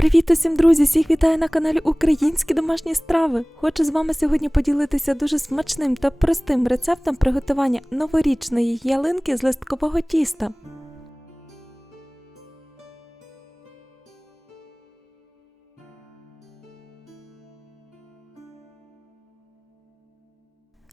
Привіт усім, друзі! Всіх вітаю на каналі Українські домашні страви. Хочу з вами сьогодні поділитися дуже смачним та простим рецептом приготування новорічної ялинки з листкового тіста.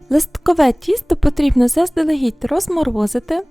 Листкове тісто потрібно заздалегідь розморозити,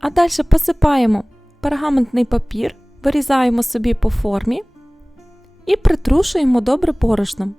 а далі посипаємо пергаментний папір, вирізаємо собі по формі і притрушуємо добре борошном.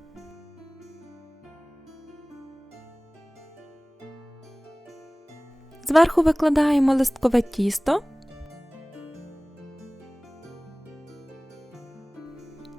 Зверху викладаємо листкове тісто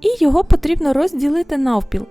і його потрібно розділити навпіл.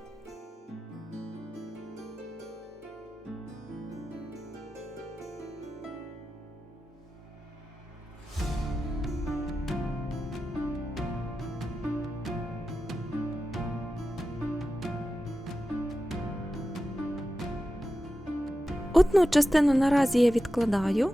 Одну частину наразі я відкладаю,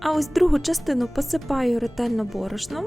а ось другу частину посипаю ретельно борошном.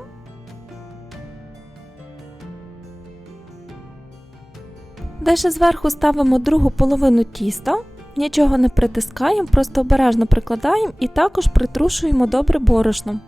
Далі зверху ставимо другу половину тіста, нічого не притискаємо, просто обережно прикладаємо і також притрушуємо добре борошном.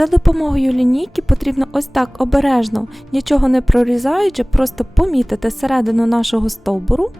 За допомогою лінійки потрібно ось так обережно, нічого не прорізаючи, просто помітити середину нашого стовбуру.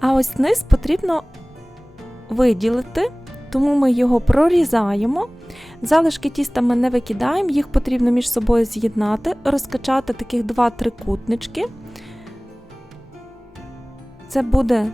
А ось низ потрібно виділити, тому ми його прорізаємо. Залишки тіста ми не викидаємо, їх потрібно між собою з'єднати, розкачати таких два трикутнички. Це буде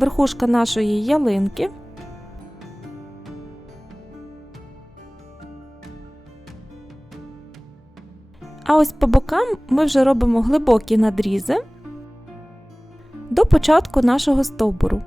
верхушка нашої ялинки. А ось по бокам ми вже робимо глибокі надрізи до початку нашого стовбуру.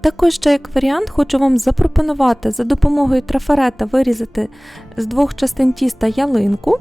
Також ще як варіант хочу вам запропонувати за допомогою трафарета вирізати з двох частин тіста ялинку,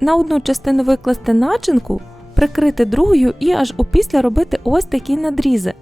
на одну частину викласти начинку, прикрити другою і аж опісля робити ось такі надрізи.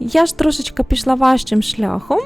Я ж трошечки пішла важчим шляхом.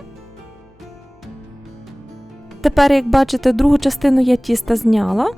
Тепер, як бачите, другу частину я тіста зняла,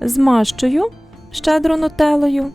змащую щедро нутелою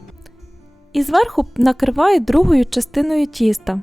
і зверху накриваю другою частиною тіста.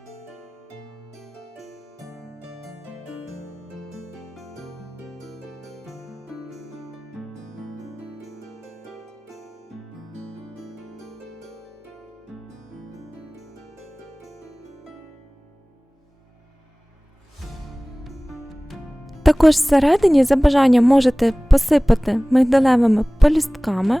Також всередині за бажанням можете посипати мигдалевими полістками,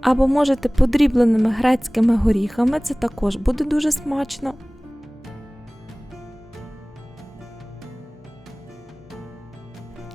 або можете подрібленими грецькими горіхами, це також буде дуже смачно.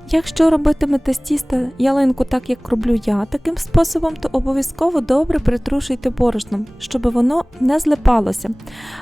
Якщо робитимете з тіста ялинку так, як роблю я таким способом, то обов'язково добре притрушуйте борошном, щоб воно не злипалося.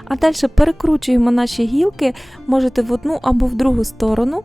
А далі перекручуємо наші гілки, можете в одну або в другу сторону.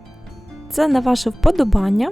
Це на ваше вподобання.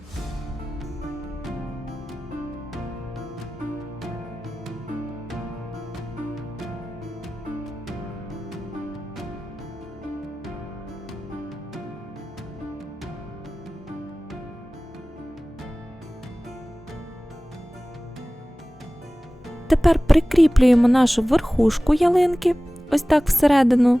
Тепер прикріплюємо нашу верхушку ялинки, ось так всередину.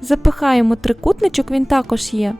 Запихаємо трикутничок, він також є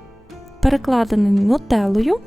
перекладений нутелою.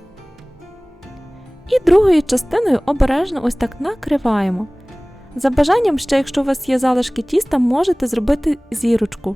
І другою частиною обережно ось так накриваємо. За бажанням, ще, якщо у вас є залишки тіста, можете зробити зірочку.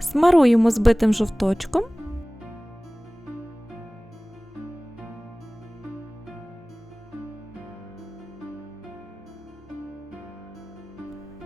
Смаруємо збитим жовточком.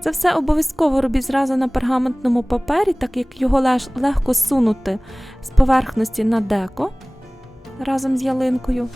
Це все обов'язково робіть зразу на пергаментному папері, так як його легко сунути з поверхності на деко разом з ялинкою.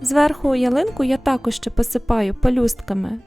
Зверху ялинку я також ще посипаю пелюстками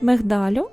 мигдалю.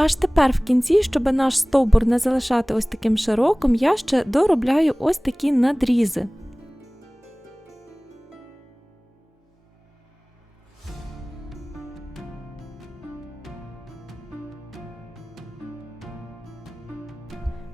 Аж тепер в кінці, щоб наш стовбур не залишати ось таким широким, я ще доробляю ось такі надрізи.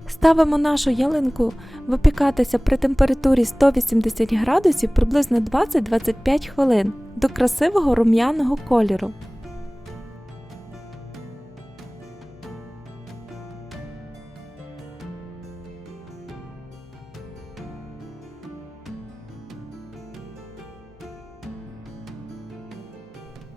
Ставимо нашу ялинку випікатися при температурі 180 градусів приблизно 20-25 хвилин до красивого рум'яного кольору.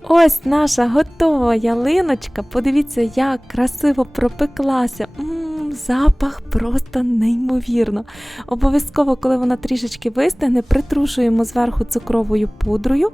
Ось наша готова ялиночка. Подивіться, як красиво пропеклася. М, запах просто неймовірно. Обов'язково, коли вона трішечки вистигне, притрушуємо зверху цукровою пудрою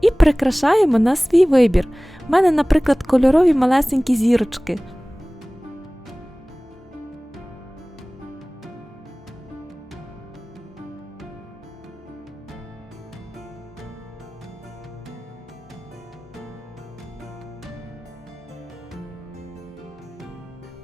і прикрашаємо на свій вибір. У мене, наприклад, кольорові малесенькі зірочки.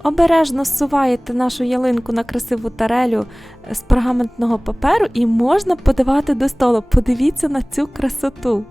Обережно зсуваєте нашу ялинку на красиву тарелю з пергаментного паперу і можна подавати до столу. Подивіться на цю красоту.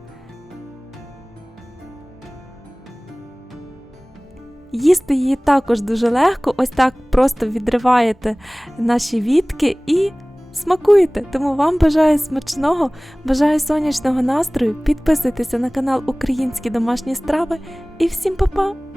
Їсти її також дуже легко, ось так просто відриваєте наші вітки і смакуєте. Тому вам бажаю смачного, бажаю сонячного настрою. Підписуйтеся на канал Українські домашні страви і всім па-па!